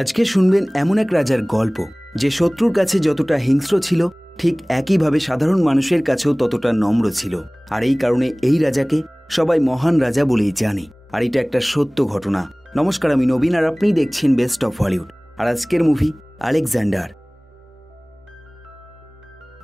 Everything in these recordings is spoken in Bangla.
আজকে শুনবেন এমন এক রাজার গল্প, যে শত্রুর কাছে যতটা হিংস্র ছিল, ঠিক একইভাবে সাধারণ মানুষের কাছেও ততটা নম্র ছিল। আর এই কারণে এই রাজাকে সবাই মহান রাজা বলেই জানে। আর এটা একটা সত্য ঘটনা। নমস্কার, আমি নবীন আর আপনি দেখছেন বেস্ট অফ হলিউড। আর আজকের মুভি, আলেকজান্ডার।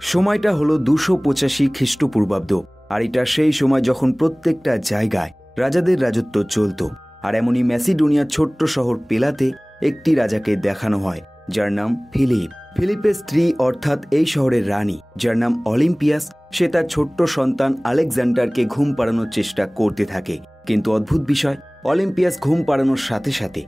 সময়টা হলো দুশো পঁচাশি খ্রিস্টপূর্বাব্দ, আর এটা সেই সময় যখন প্রত্যেকটা জায়গায় রাজাদের রাজত্ব চলত। আর এমনই ম্যাসিডোনিয়ার ছোট্ট শহর পেলাতে একটি রাজাকে দেখানো হয়, যার নাম ফিলিপ। ফিলিপের স্ত্রী অর্থাৎ এই শহরের রানী, যার নাম অলিম্পিয়াস, সে তার ছোট্ট সন্তান আলেকজান্ডারকে ঘুম পাড়ানোর চেষ্টা করতে থাকে। কিন্তু অদ্ভুত বিষয়, অলিম্পিয়াস ঘুম পাড়ানোর সাথে সাথে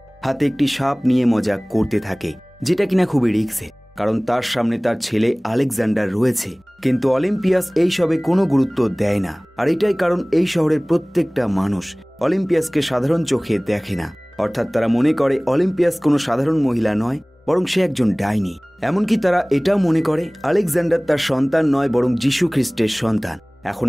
হাতে একটি সাপ নিয়ে মজা করতে থাকে, যেটা কিনা খুবই রিক্সে, কারণ তার সামনে তার ছেলে আলেকজান্ডার রয়েছে। কিন্তু অলিম্পিয়াস এই সবে কোনো গুরুত্ব দেয় না, আর এটাই কারণ এই শহরের প্রত্যেকটা মানুষ অলিম্পিয়াসকে সাধারণ চোখে দেখে না। অর্থাৎ তারা মনে করে অলিম্পিয়াস কোনো সাধারণ মহিলা নয়, বরং সে একজন ডাইনি। এমনকি তারা এটাও মনে করে আলেকজান্ডার তার সন্তান নয়, বরং যিশু খ্রিস্টের সন্তান। এখন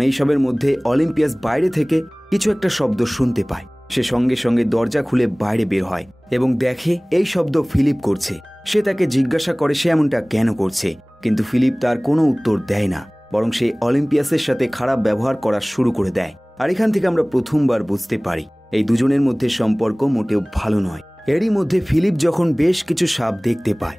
এইসবের মধ্যে অলিম্পিয়াস বাইরে থেকে কিছু একটা শব্দ শুনতে পায়। সে সঙ্গে সঙ্গে দরজা খুলে বাইরে বের হয় এবং দেখে এই শব্দ ফিলিপ করছে। সে তাকে জিজ্ঞাসা করে সে এমনটা কেন করছে। কিন্তু ফিলিপ তার কোনো উত্তর দেয় না, বরং সে অলিম্পিয়াসের সাথে খারাপ ব্যবহার করা শুরু করে দেয়। আর এখান থেকে আমরা প্রথমবার বুঝতে পারি এই দুজনের মধ্যে সম্পর্ক মোটেও ভালো নয়। এরই মধ্যে ফিলিপ যখন বেশ কিছু সাপ দেখতে পায়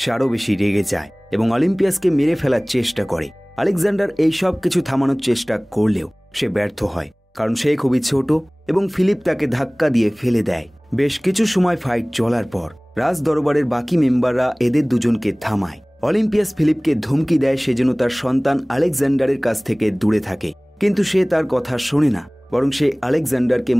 সে আরও বেশি রেগে যায় এবং অলিম্পিয়াসকে মেরে ফেলার চেষ্টা করে। আলেকজান্ডার এই সব কিছু থামানোর চেষ্টা করলেও সে ব্যর্থ হয়, কারণ সে খুবই ছোট এবং ফিলিপ তাকে ধাক্কা দিয়ে ফেলে দেয়। বেশ কিছু সময় ফাইট চলার পর রাজ দরবারের বাকি মেম্বাররা এদের দুজনকে থামায়। অলিম্পিয়াস ফিলিপকে ধমকি দেয় সে যেন তার সন্তান আলেকজান্ডারের কাছ থেকে দূরে থাকে, কিন্তু সে তার কথা শোনে না। বরং সে আলেকজান্ডারকে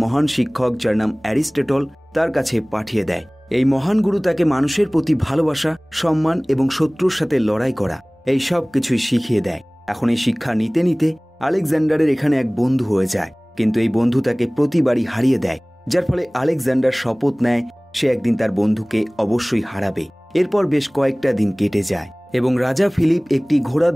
মহান শিক্ষক যার নাম অ্যারিস্টেটল তার কাছে পাঠিয়ে দেয়। এই মহান গুরু তাকে মানুষের প্রতি ভালোবাসা, সম্মান এবং শত্রুর সাথে লড়াই করা, এই সব কিছুই শিখিয়ে দেয়। এখন এই শিক্ষা নিতে নিতে আলেকজান্ডারের এখানে এক বন্ধু হয়ে যায়, কিন্তু এই বন্ধু তাকে প্রতিবারই হারিয়ে দেয়, যার ফলে আলেকজান্ডার শপথ নেয়, সে একদিন তার বন্ধুকে অবশ্যই হারাবে। এরপর বেশ কয়েকটা দিন কেটে যায় এবং রাজা ফিলিপ একটি ঘোড়া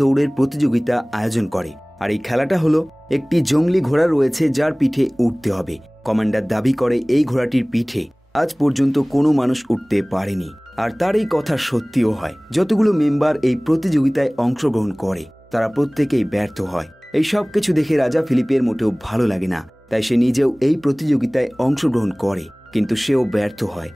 দৌড়ের প্রতিযোগিতা আয়োজন করে। আর এই খেলাটা হলো একটি জঙ্গলি ঘোড়া রয়েছে যার পিঠে উঠতে হবে। কমান্ডার দাবি করে এই ঘোড়াটির পিঠে আজ পর্যন্ত কোনো মানুষ উঠতে পারেনি। আর তার এই কথা সত্যিও হয়, যতগুলো মেম্বার এই প্রতিযোগিতায় অংশগ্রহণ করে, তারা প্রত্যেকেই ব্যর্থ হয়। এই সব কিছু দেখে রাজা ফিলিপের মোটেও ভালো লাগে না, তাই সে নিজেও এই প্রতিযোগিতায় অংশগ্রহণ করে, কিন্তু সেও ব্যর্থ হয়।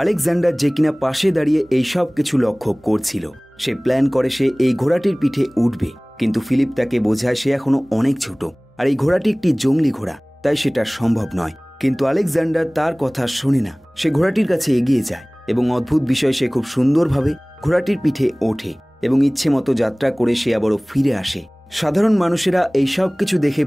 আলেকজান্ডার যে কিনা পাশে দাঁড়িয়ে এই সব কিছু লক্ষ্য করছিল, সে প্ল্যান করে সে এই ঘোড়াটির পিঠে উঠবে। কিন্তু ফিলিপ তাকে বোঝায় সে এখনও অনেক ছোট। আর এই ঘোড়াটি একটি জঙ্গলি ঘোড়া, তাই সেটা সম্ভব নয়। কিন্তু আলেকজান্ডার তার কথা শোনে না। সে ঘোড়াটির কাছে এগিয়ে যায় এবং অদ্ভুত বিষয়, সে খুব সুন্দরভাবে ঘোড়াটির পিঠে ওঠে এবং ইচ্ছে মতো যাত্রা করে সে আবারও ফিরে আসে। সাধারণ মানুষেরা এই সব কিছু দেখে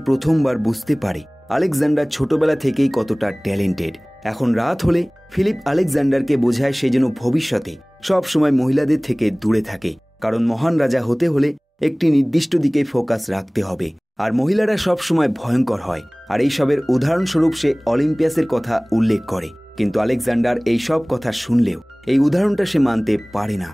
প্রথমবার বুঝতে পারে আলেকজান্ডার ছোটবেলা থেকেই কতটা ট্যালেন্টেড। এখন রাত হলে ফিলিপ আলেকজান্ডারকে বোঝায় সে যেন ভবিষ্যতে সব সময় মহিলাদের থেকে দূরে থাকে, কারণ মহান রাজা হতে হলে একটি নির্দিষ্ট দিকে ফোকাস রাখতে হবে। আর মহিলারা সব সময় ভয়ঙ্কর হয়। আর এইসবের উদাহরণস্বরূপ সে অলিম্পিয়াসের কথা উল্লেখ করে। কিন্তু আলেকজান্ডার এই সব কথা শুনলেও এই উদাহরণটা সে মানতে পারে না।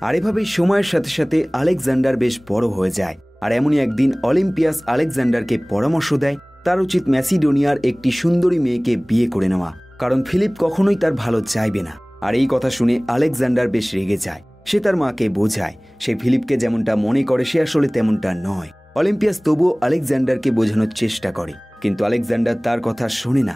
আর এভাবেই সময়ের সাথে সাথে আলেকজান্ডার বেশ বড় হয়ে যায়। আর এমনই একদিন অলিম্পিয়াস আলেকজান্ডারকে পরামর্শ দেয়, তার উচিত ম্যাসিডোনিয়ার একটি সুন্দরী মেয়েকে বিয়ে করে নেওয়া। কারণ ফিলিপ কখনোই তার ভালো চাইবে না। আর এই কথা শুনে আলেকজান্ডার বেশ রেগে যায়। সে তার মাকে বোঝায়। সে ফিলিপকে যেমনটা মনে করে, সে আসলে তেমনটা নয়। অলিম্পিয়াস তবুও আলেকজান্ডারকে বোঝানোর চেষ্টা করে, কিন্তু আলেকজান্ডার তার কথা শোনে না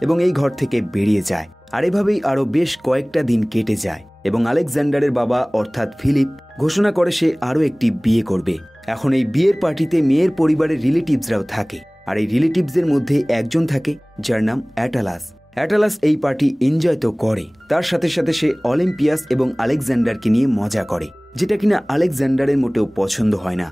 এবং এই ঘর থেকে বেরিয়ে যায়। আর এভাবেই আরও বেশ কয়েকটা দিন কেটে যায় এবং আলেকজান্ডারের বাবা, অর্থাৎ ফিলিপ, ঘোষণা করে সে আরও একটি বিয়ে করবে। এখন এই বিয়ের পার্টিতে মেয়ের পরিবারের রিলেটিভসরাও থাকে। আর এই রিলেটিভসদের মধ্যে একজন থাকে, যার নাম অ্যাটালাস। অ্যাটালাস এই পার্টি এনজয় তো করে। তার সাথে সাথে সে অলিম্পিয়াস এবং আলেকজান্ডারকে নিয়ে মজা করে, যেটা কিনা আলেকজান্ডারের মোটেও পছন্দ হয় না।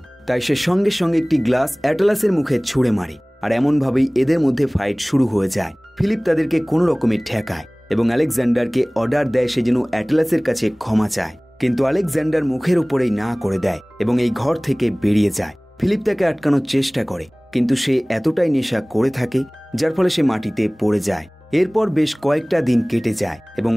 তাই সে সঙ্গে সঙ্গে একটি গ্লাস অ্যাটালাসের মুখে ছুঁড়ে মারে, আর এমনভাবেই এদের মধ্যে ফাইট শুরু হয়ে যায়। ফিলিপ তাদেরকে কোনো রকমে ঠেকায় এবং আলেকজান্ডারকে অর্ডার দেয় সে যেন অ্যাটলাসের কাছে ক্ষমা চায়। কিন্তু আলেকজান্ডার মুখের উপরেই না করে দেয় এবং এই ঘর থেকে বেরিয়ে যায়। ফিলিপ তাকে আটকানোর চেষ্টা করে, কিন্তু সে এতটাই নেশা করে থাকে, যার ফলে সে মাটিতে পড়ে যায়। এরপর বেশ কয়েকটা দিন কেটে যায় এবং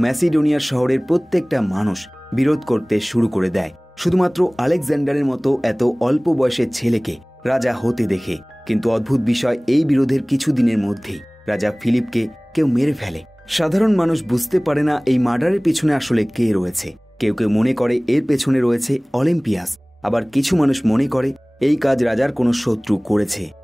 ম্যাসিডোনিয়ার শহরের প্রত্যেকটা মানুষ বিরোধ করতে শুরু করে দেয়। শুধুমাত্র আলেকজান্ডারের মতো এত অল্প বয়সের ছেলেকে রাজা হতে দেখে, কিন্তু অদ্ভুত বিষয় এই বিরোধের কিছু দিনের মধ্যেই। রাজা ফিলিপকে কেউ মেরে ফেলে। সাধারণ মানুষ বুঝতে পারে না এই মার্ডারের পিছনে আসলে কে রয়েছে। কেউ কেউ মনে করে এর পেছনে রয়েছে অলিম্পিয়াস। আবার কিছু মানুষ মনে করে এই কাজ রাজার কোনো শত্রু করেছে।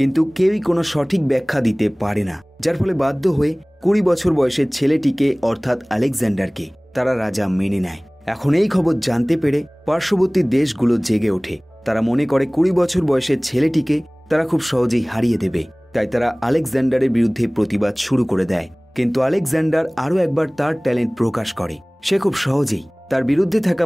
কিন্তু কেউই কোনো সঠিক ব্যাখ্যা দিতে পারে না, যার ফলে বাধ্য হয়ে কুড়ি বছর বয়সের ছেলেটিকে, অর্থাৎ আলেকজান্ডারকে, তারা রাজা মেনে নেয়। এখন এই খবর জানতে পেরে পার্শ্ববর্তী দেশগুলো জেগে ওঠে। তারা মনে করে কুড়ি বছর বয়সের ছেলেটিকে তারা খুব সহজেই হারিয়ে দেবে। তাই তারা আলেকজান্ডারের বিরুদ্ধে প্রতিবাদ শুরু করে দেয়। কিন্তু আলেকজান্ডার আরও একবার তার ট্যালেন্ট প্রকাশ করে। সে খুব সহজেই তার বিরুদ্ধে থাকা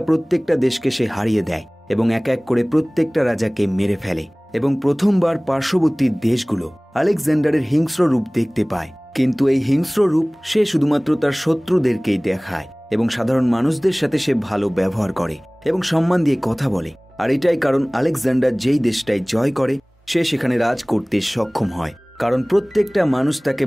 প্রত্যেকটা দেশকে সে হারিয়ে দেয় এবং এক এক করে প্রত্যেকটা রাজাকে মেরে ফেলে। এবং প্রথমবার পার্শ্ববর্তী দেশগুলো আলেকজান্ডারের হিংস্র রূপ দেখতে পায়। কিন্তু এই হিংস্র রূপ সে শুধুমাত্র তার শত্রুদেরকেই দেখায় এবং সাধারণ মানুষদের সাথে সে ভালো ব্যবহার করে এবং সম্মান দিয়ে কথা বলে। আর এটাই কারণ আলেকজান্ডার যেই দেশটায় জয় করে, সে সেখানে রাজ করতে সক্ষম হয়। কারণ প্রত্যেকটা মানুষ তাকে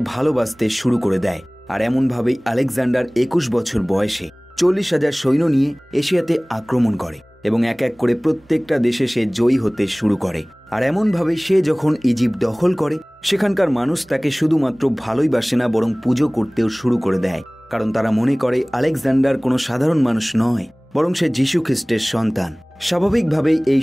ভালোবাসতে শুরু করে দেয়। আর এমনভাবেই আলেকজান্ডার একুশ বছর বয়সে চল্লিশ হাজার সৈন্য নিয়ে এশিয়াতে আক্রমণ করে এবং এক এক করে প্রত্যেকটা দেশে সে জয়ী হতে শুরু করে। আর এমনভাবে সে যখন ইজিপ্ট দখল করে, সেখানকার মানুষ তাকে শুধুমাত্র ভালোই বাসে না, বরং পুজো করতেও শুরু করে দেয়। কারণ তারা মনে করে আলেকজান্ডার কোনো সাধারণ মানুষ নয়, বরং সে যীশু খ্রিস্টের সন্তান। স্বাভাবিকভাবেই এই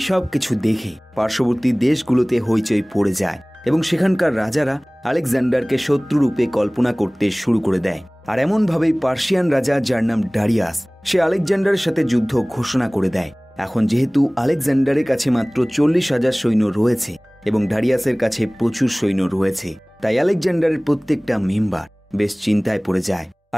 সব কিছু দেখে পার্শ্ববর্তী দেশগুলোতে হইচই পড়ে যায় এবং সেখানকার রাজারা আলেকজান্ডারকে শত্রুরূপে কল্পনা করতে শুরু করে দেয়। আর এমনভাবেই পার্সিয়ান রাজা যার নাম ডারিয়াস, সে আলেকজান্ডারের সাথে যুদ্ধ ঘোষণা করে দেয়। এখন যেহেতু আলেকজান্ডারের কাছে মাত্র চল্লিশ হাজার সৈন্য রয়েছে এবং ডারিয়াসের কাছে প্রচুর সৈন্য রয়েছে, তাই আলেকজান্ডারের প্রত্যেকটা মেম্বার বেশ চিন্তায় পড়ে যায়।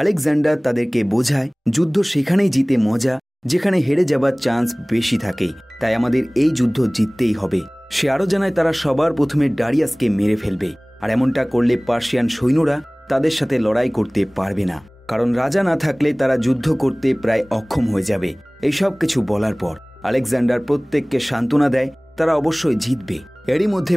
আলেকজান্ডার তাদেরকে বোঝায়, যুদ্ধ সেখানেই জিতে মজা, যেখানে হেরে যাবার চান্স বেশি থাকে, তাই আমাদের এই যুদ্ধ জিততেই হবে। সে আরও জানায়, তারা সবার প্রথমে ডারিয়াসকে মেরে ফেলবে, আর এমনটা করলে পার্সিয়ান সৈন্যরা তাদের সাথে লড়াই করতে পারবে না, কারণ রাজা না থাকলে তারা যুদ্ধ করতে প্রায় অক্ষম হয়ে যাবে এই সব কিছু বলার পর। আলেকজান্ডার প্রত্যেককে সান্ত্বনা দেয়, তারা অবশ্যই জিতবে। এরই মধ্যে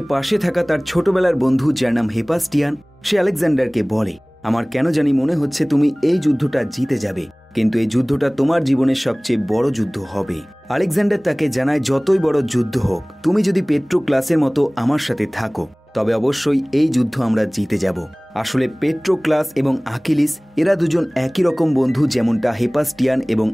পাশে থাকা তার ছোটবেলার বন্ধু, যার নাম হেপাস্টিয়ান, সে আলেকজান্ডারকে বলে, আমার কেন জানি মনে হচ্ছে তুমি এই যুদ্ধটা জিতে যাবে, কিন্তু এই যুদ্ধটা তোমার জীবনের সবচেয়ে বড় যুদ্ধ হবে। আলেকজান্ডার তাকে জানায়, যতই বড় যুদ্ধ হোক, তুমি যদি পেট্রো ক্লাসের মতো আমার সাথে থাকো, তবে অবশ্যই এই যুদ্ধ আমরা জিতে যাব। আসলে পেট্রো ক্লাস এবং আকিলিস, এরা দুজন একই রকম বন্ধু যেমনটা হেপাস্টিয়ান এবং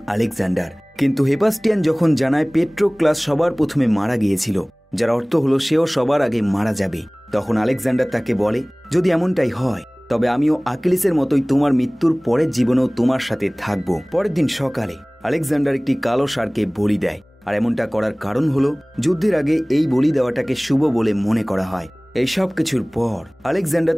আলেকজান্ডার। কিন্তু হেপাস্টিয়ান যখন জানায় পেট্রো ক্লাস সবার প্রথমে মারা গিয়েছিল, যার অর্থ হলো সেও সবার আগে মারা যাবে, তখন আলেকজান্ডার তাকে বলে, যদি এমনটাই হয়, তবে আমিও আকিলিসের মতোই তোমার মৃত্যুর পরের জীবনেও তোমার সাথে থাকব। পরের দিন সকালে আলেকজান্ডার একটি কালো সারকে বলি দেয়, আর এমনটা করার কারণ হলো যুদ্ধের আগে এই বলি দেওয়াটাকে শুভ বলে মনে করা হয়। এই সব কিছুর পর আলেকজান্ডার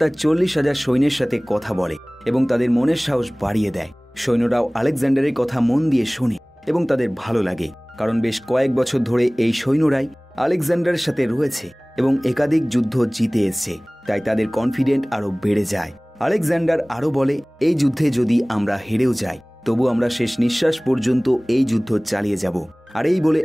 তার চল্লিশ হাজার সৈন্যের সাথে কথা বলে এবং তাদের মনের সাহস বাড়িয়ে দেয়। সৈন্যরাও আলেকজান্ডারের কথা মন দিয়ে শোনে। এবং তাদের ভালো লাগে, কারণ বেশ কয়েক বছর ধরে এই সৈন্যরাই আলেকজান্ডারের সাথে রয়েছে এবং একাধিক যুদ্ধ জিতে এসছে, তাই তাদের কনফিডেন্ট আরও বেড়ে যায়। আলেকজান্ডার আরও বলে, এই যুদ্ধে যদি আমরা হেরেও যাই, তবু আমরা শেষ নিঃশ্বাস পর্যন্ত এই যুদ্ধ চালিয়ে যাব। আর এই বলে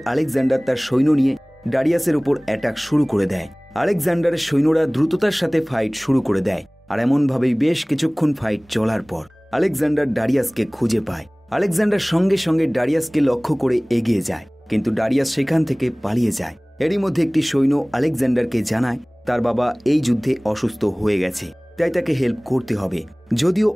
আলেকজান্ডার তার সৈন্য নিয়ে ডারিয়াসের উপর অ্যাটাক শুরু করে দেয়। আলেকজান্ডারের সৈন্যরা দ্রুততার সাথে ফাইট শুরু করে দেয়, আর এমনভাবেই বেশ কিছুক্ষণ ফাইট চলার পর আলেকজান্ডার ডারিয়াসকে খুঁজে পায়। আলেকজান্ডার সঙ্গে সঙ্গে ডারিয়াসকে লক্ষ্য করে এগিয়ে যায়, কিন্তু ডারিয়াস সেখান থেকে পালিয়ে যায়। এরই মধ্যে একটি সৈন্য আলেকজান্ডারকে জানায়, তার বাবা এই যুদ্ধে অসুস্থ হয়ে গেছে, তাই তাকে হেল্প করতে হবে। যদিও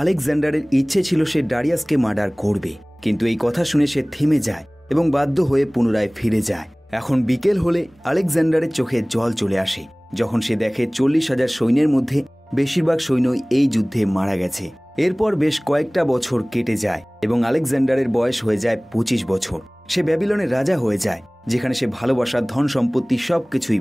আলেকজান্ডারের ইচ্ছে ছিল সে ডারিয়াসকে মার্ডার করবে, কিন্তু এই কথা শুনে সে থেমে যায় এবং বাধ্য হয়ে পুনরায় ফিরে যায়। এখন বিকেল হলে আলেকজান্ডারের চোখে জল চলে আসে, যখন সে দেখে চল্লিশ হাজার সৈন্যের মধ্যে বেশিরভাগ সৈন্যই এই যুদ্ধে মারা গেছে। এরপর বেশ কয়েকটা বছর কেটে যায় এবং আলেকজান্ডারের বয়স হয়ে যায় পঁচিশ বছর। সে ব্যাবিলনের রাজা হয়ে যায়, যেখানে সে ভালোবাসার ধন সম্পত্তি সব কিছুই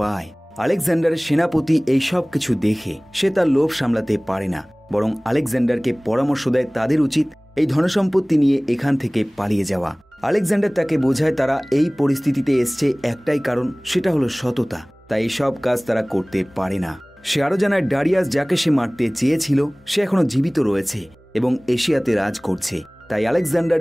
পায়। আলেকজান্ডারের সেনাপতি এই সব কিছু দেখে সে তার লোভ সামলাতে পারে না, বরং আলেকজান্ডারকে পরামর্শ দেয় তাদের উচিত এই ধনসম্পত্তি নিয়ে এখান থেকে পালিয়ে যাওয়া। আলেকজান্ডার তাকে বোঝায় তারা এই পরিস্থিতিতে এসছে একটাই কারণ, সেটা হলো সততা। তাই সব কাজ তারা করতে পারে না। সে আরও জানায়, ডারিয়াস যাকে সে মারতে চেয়েছিল, সে এখনও জীবিত রয়েছে এবং এশিয়াতে রাজ করছে। তাই আলেকজান্ডার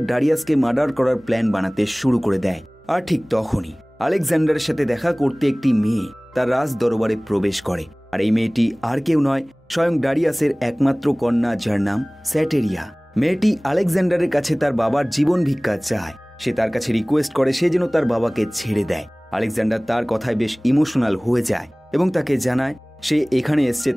ডারিয়াসকে মার্ডার করার প্ল্যান বানাতে শুরু করে দেয়। আর ঠিক তখনই আলেকজান্ডারের সাথে দেখা করতে একটি মেয়ে তার রাজ দরবারে প্রবেশ করে। আর এই মেয়েটি আর কেউ নয়, স্বয়ং ডারিয়াসের একমাত্র কন্যা যার নাম স্যাটেরিয়া। মেয়েটি আলেকজান্ডারের কাছে তার বাবার জীবন ভিক্ষা চায়। সে তার কাছে রিকোয়েস্ট করে, সে যেন তার বাবাকে ছেড়ে দেয়। আলেকজান্ডার তার কথায় বেশ ইমোশনাল হয়ে যায় এবং তাকে জানায় সে এখানে এসছে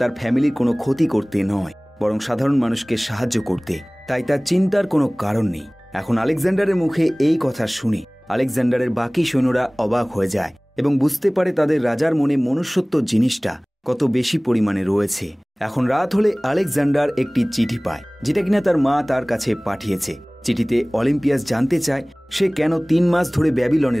তার ফ্যামিলির কোনো ক্ষতি করতে নয়, বরং সাধারণ মানুষকে সাহায্য করতে। তাই তার চিন্তার কোনো কারণ নেই। এখন আলেকজান্ডারের মুখে এই কথা শুনে আলেকজান্ডারের বাকি সৈন্যরা অবাক হয়ে যায় এবং বুঝতে পারে তাদের রাজার মনে মনুষ্যত্ব জিনিসটা কত বেশি পরিমাণে রয়েছে। এখন রাত হলে আলেকজান্ডার একটি চিঠি পায়, যেটা কিনা তার মা তার কাছে পাঠিয়েছে। চিঠিতে অলিম্পিয়াস জানতে চায় সে কেন তিন মাস ধরে ব্যাবিলনে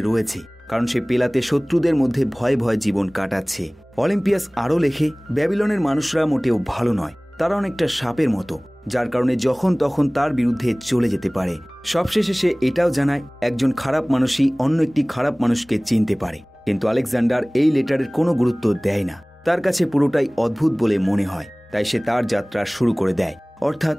রয়েছে, কারণ সে পেলাতে শত্রুদের মধ্যে ভয় ভয় জীবন কাটাচ্ছে। অলিম্পিয়াস আরও লেখে, ব্যাবিলনের মানুষরা মোটেও ভালো নয়। তারা অনেকটা সাপের মতো, যার কারণে যখন তখন তার বিরুদ্ধে চলে যেতে পারে। সবশেষে সে এটাও জানায়, একজন খারাপ মানুষই অন্য একটি খারাপ মানুষকে চিনতে পারে। কিন্তু আলেকজান্ডার এই লেটারের কোনো গুরুত্ব দেয় না। তার কাছে পুরোটাই অদ্ভুত বলে মনে হয়। তাই সে তার যাত্রা শুরু করে দেয়। অর্থাৎ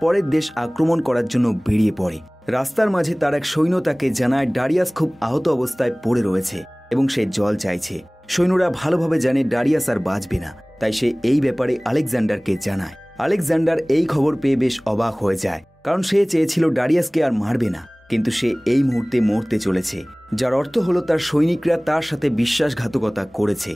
পরের দেশ আক্রমণ করার জন্য বেরিয়ে পড়ে। রাস্তার মাঝে তার এক সৈন্য তাকে জানায়, ডারিয়াস খুব আহত অবস্থায় পড়ে রয়েছে এবং সে জল চাইছে। সৈন্যরা ভালোভাবে জানে ডারিয়াস আর বাঁচবে না, তাই সে এই ব্যাপারে আলেকজান্ডারকে জানায়। আলেকজান্ডার এই খবর পেয়ে বেশ অবাক হয়ে যায়, কারণ সে চেয়েছিল ডারিয়াসকে আর মারবে না, কিন্তু সে এই মুহূর্তে মরতে চলেছে, যার অর্থ হলো তার সৈনিকরা তার সাথে বিশ্বাসঘাতকতা করেছে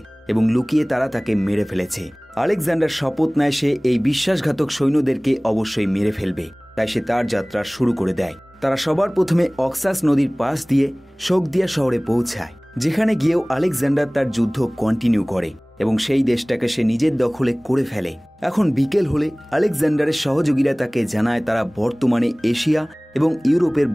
এবং লুকিয়ে তারা তাকে মেরে ফেলেছে। আলেকজান্ডার শপথ নেয় সে এই বিশ্বাসঘাতক সৈন্যদেরকে অবশ্যই মেরে ফেলবে, তাই সে তার যাত্রা শুরু করে দেয়। তারা সবার প্রথমে অক্সাস নদীর পাশ দিয়ে শোকদিয়া শহরে পৌঁছায়। যেখানে গিয়েও আলেকজান্ডার তার যুদ্ধ কন্টিনিউ করে এবং সেই দেশটাকে সে নিজের দখলে করে ফেলে। এখন বিকেল হলে আলেকজান্ডারের সহযোগীরা তাকে জানায় তারা বর্তমানে এশিয়া এবং ইউরোপের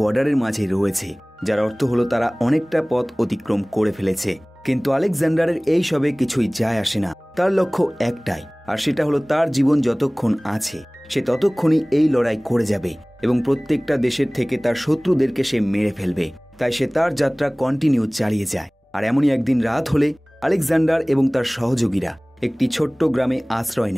বর্ডারের মাঝে রয়েছে, যার অর্থ হলো তারা অনেকটা পথ অতিক্রম করে ফেলেছে। কিন্তু আলেকজান্ডারের এই সবে কিছুই যায় আসে না, তার লক্ষ্য একটাই, আর সেটা হলো তার জীবন যতক্ষণ আছে, সে ততক্ষণই এই লড়াই করে যাবে এবং প্রত্যেকটা দেশের থেকে তার শত্রুদেরকে সে মেরে ফেলবে। তাই সে তার যাত্রা কন্টিনিউ চালিয়ে যায়। আর এমনই একদিন রাত হলে আলেকজান্ডার এবং তার সহযোগীরা একটি ছোট্ট গ্রামে আশ্রয়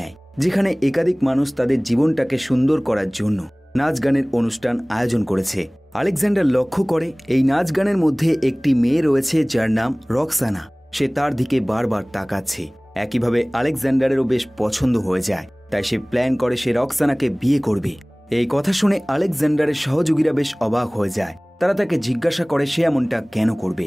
নেয়, যেখানে একাধিক মানুষ তাদের জীবনটাকে সুন্দর করার জন্য নাচ গানের অনুষ্ঠান আয়োজন করেছে। আলেকজান্ডার লক্ষ্য করে, এই নাচ গানের মধ্যে একটি মেয়ে রয়েছে যার নাম রক্সানা। সে তার দিকে বারবার তাকাচ্ছে। একইভাবে আলেকজান্ডারেরও বেশ পছন্দ হয়ে যায়, তাই সে প্ল্যান করে সে রক্সানাকে বিয়ে করবে। এই কথা শুনে আলেকজান্ডারের সহযোগীরা বেশ অবাক হয়ে যায়। তারা তাকে জিজ্ঞাসা করে সে এমনটা কেন করবে।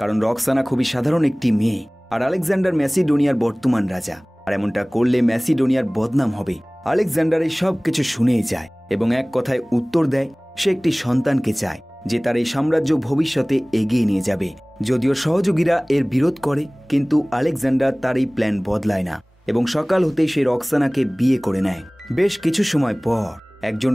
কারণ রক্সানা খুবই সাধারণ একটি মেয়ে, আর আলেকজান্ডার ম্যাসিডোনিয়ার বর্তমান রাজা। আর এমনটা করলে ম্যাসিডোনিয়ার বদনাম হবে। আলেকজান্ডার এই সব কিছু শুনেই যায়, এবং এক কথায় উত্তর দেয়, সে একটি সন্তানকে চায়, যে তার এই সাম্রাজ্য ভবিষ্যতে এগিয়ে নিয়ে যাবে। যদিও সহযোগীরা এর বিরোধ করে, কিন্তু আলেকজান্ডার তার এই প্ল্যান বদলায় না, এবং সকাল হতেই সে রক্সানাকে বিয়ে করে নেয়। বেশ কিছু সময় পর, একজন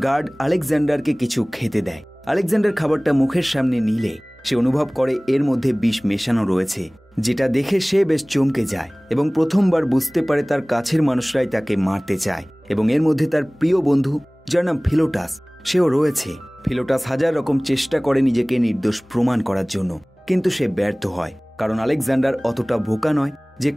গার্ড আলেকজান্ডারকে কিছু খেতে দেয়। আলেকজান্ডার খাবারটা মুখের সামনে নিলে সে অনুভব করে এর মধ্যে বিষ মেশানো রয়েছে, যেটা দেখে সে বেশ চমকে যায় এবং প্রথমবার বুঝতে পারে তার কাছের মানুষরাই তাকে মারতে চায় এবং এর মধ্যে তার প্রিয় বন্ধু, যার নাম ফিলোটাস, সেও রয়েছে। ফিলোটাস হাজার রকম চেষ্টা করে নিজেকে নির্দোষ প্রমাণ করার জন্য, কিন্তু সে ব্যর্থ হয়, কারণ আলেকজান্ডার অতটা বোকা নয় যে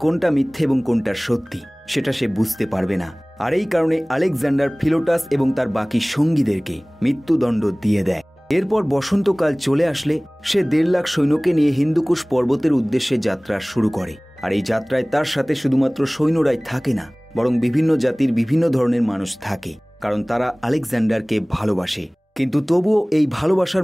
কোনটা মিথ্যে এবং কোনটা সত্যি, সেটা সে বুঝতে পারবে না। আর এই কারণে আলেকজান্ডার ফিলোটাস এবং তার বাকি সঙ্গীদেরকে মৃত্যুদণ্ড দিয়ে দেয়। এরপর বসন্তকাল চলে আসলে সে দেড় লাখ সৈন্যকে নিয়ে হিন্দুকুশ পর্বতের উদ্দেশ্যে যাত্রা শুরু করে। আর এই যাত্রায় তার সাথে শুধুমাত্র সৈন্যরাই থাকে না, বরং বিভিন্ন জাতির বিভিন্ন ধরনের মানুষ থাকে, কারণ তারা আলেকজান্ডারকে ভালোবাসে। কিন্তু তবুও এই ভালোবাসার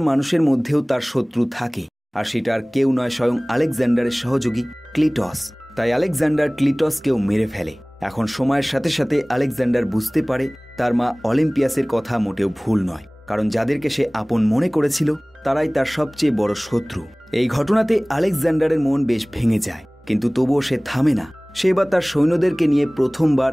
মানুষের মধ্যেও তার শত্রু থাকে, আর সেটা আর কেউ নয় স্বয়ং আলেকজান্ডারের সহযোগী ক্লিটস। তাই আলেকজান্ডার ক্লিটসকেও মেরে ফেলে। এখন সময়ের সাথে সাথে আলেকজান্ডার বুঝতে পারে তার মা অলিম্পিয়াসের কথা মোটেও ভুল নয়। কারণ যাদেরকে সে আপন মনে করেছিল, তারাই তার সবচেয়ে বড় শত্রু। এই ঘটনাতে আলেকজান্ডারের মন বেশ ভেঙে যায়, কিন্তু তবুও সে থামে না। সে এবার তার সৈন্যদেরকে নিয়ে প্রথমবার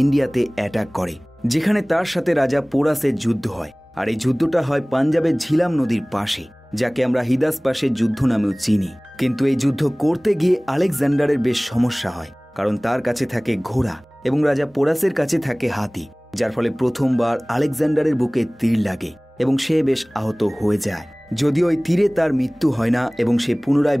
ইন্ডিয়াতে অ্যাটাক করে, যেখানে তার সাথে রাজা পোরাসের যুদ্ধ হয়। আর এই যুদ্ধটা হয় পাঞ্জাবের ঝিলাম নদীর পাশে, যাকে আমরা হিদাস পাশের যুদ্ধ নামেও চিনি। কিন্তু এই যুদ্ধ করতে গিয়ে আলেকজান্ডারের বেশ সমস্যা হয়, কারণ তার কাছে থাকে ঘোড়া এবং রাজা পোরাসের কাছে থাকে হাতি, যার ফলে প্রথমবার আলেকজান্ডারের বুকে তীর লাগে। এবং সে বেশ আহত হয়ে যায়। যদিও ওই তীরে তার মৃত্যু হয় না এবং সে পুনরায়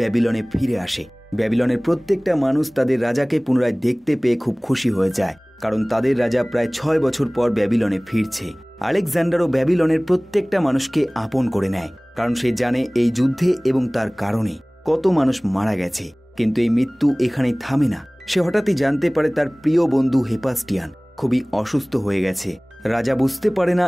ব্যাবিলনে ফিরে আসে। ব্যাবিলনের প্রত্যেকটা মানুষ তাদের রাজাকে পুনরায় দেখতে পেয়ে খুব খুশি হয়ে যায়, কারণ তাদের রাজা প্রায় ছয় বছর পর ব্যাবিলনে ফিরছে। আলেকজান্ডারও ব্যাবিলনের প্রত্যেকটা মানুষকে আপন করে নেয়, কারণ সে জানে এই যুদ্ধে এবং তার কারণে কত মানুষ মারা গেছে। কিন্তু এই মৃত্যু এখানেই থামে না। সে হঠাৎই জানতে পারে তার প্রিয় বন্ধু হেপাস্টিয়ান খুবই অসুস্থ হয়ে গেছে। রাজা বুঝতে পারে না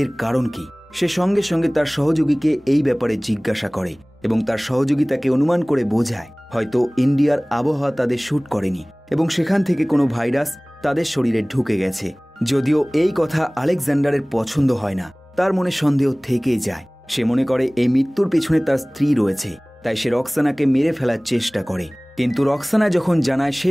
এর কারণ কি। সে সঙ্গে সঙ্গে তার সহযোগীকে এই ব্যাপারে জিজ্ঞাসা করে এবং তার সহযোগী তাকে অনুমান করে বোঝায়, হয়তো ইন্ডিয়ার আবহাওয়া তাদের শ্যুট করেনি এবং সেখান থেকে কোনো ভাইরাস তাদের শরীরে ঢুকে গেছে। যদিও এই কথা আলেকজান্ডারের পছন্দ হয় না, তার মনে সন্দেহ থেকেই যায়। সে মনে করে এই মৃত্যুর পেছনে তার স্ত্রী রয়েছে, তাই সে রক্সানাকে মেরে ফেলার চেষ্টা করে। কিন্তু রক্সানা যখন জানায় সে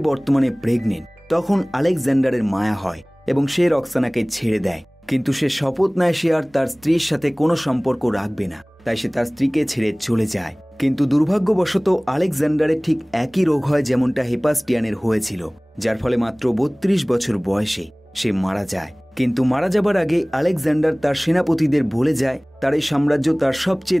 বর্তমানে প্রেগনেন্ট তখন আলেকজান্ডারের মায়া হয় এবং সে রক্সানাকে ছেড়ে দেয়। কিন্তু সে শপথ নেয় সে আর তার স্ত্রীর সাথে কোনো সম্পর্ক রাখবে না। তাই সে তার স্ত্রীকে ছেড়ে চলে যায়। কিন্তু দুর্ভাগ্যবশত আলেকজান্ডারের ঠিক একই রোগ হয় যেমনটা হেপাস্টিয়ানের হয়েছিল, যার ফলে মাত্র বত্রিশ বছর বয়সে সে মারা যায়। কিন্তু মারা যাবার আগে আলেকজান্ডার তার সেনাপতিদের বলে যায়, তার এই সাম্রাজ্য তার সবচেয়ে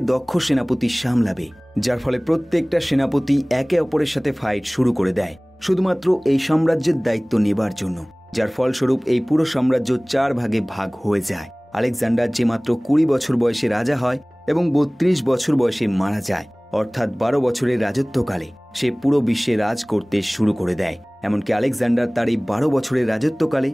দক্ষ সেনাপতি সামলাবে, যার ফলে প্রত্যেকটা সেনাপতি একে অপরের সাথে ফাইট শুরু করে দেয়। শুধুমাত্র এই সাম্রাজ্যের দায়িত্ব নেবার জন্য। যার ফলস্বরূপ এই পুরো সাম্রাজ্য চার ভাগে ভাগ হয়ে যায়। আলেকজান্ডার যে মাত্র কুড়ি বছর বয়সে রাজা হয় এবং বত্রিশ বছর বয়সে মারা যায়, অর্থাৎ বারো বছরের রাজত্বকালে সে পুরো বিশ্বে রাজ করতে শুরু করে দেয়। এমনকি আলেকজান্ডার তার এই বারো বছরের রাজত্বকালে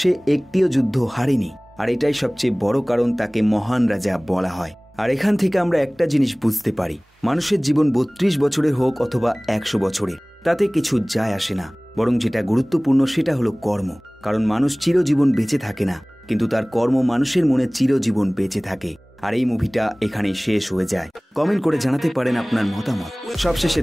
সে একটিও যুদ্ধ হারেনি, আর এটাই সবচেয়ে বড় কারণ তাকে মহান রাজা বলা হয়। আর এখান থেকে আমরা একটা জিনিস বুঝতে পারি, মানুষের জীবন বত্রিশ বছরের হোক অথবা একশো বছরের, তাতে কিছু যায় আসে না। বরং যেটা গুরুত্বপূর্ণ সেটা হলো কর্ম। কারণ মানুষ চিরজীবন বেঁচে থাকে না, কিন্তু তার কর্ম মানুষের মনে চিরজীবন বেঁচে থাকে। আর এই মুভিটা এখানে শেষ হয়ে যায়। কমেন্ট করে জানাতে পারেন আপনার মতামত। সবশেষে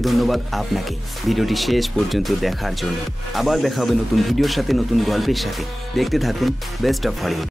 ধন্যবাদ আপনাকে। ভিডিওটি শেষ পর্যন্ত দেখার জন্য। আবার দেখা হবে নতুন ভিডিওর সাথে নতুন গল্পের সাথে। দেখতে থাকুন বেস্ট অফ হলিউড।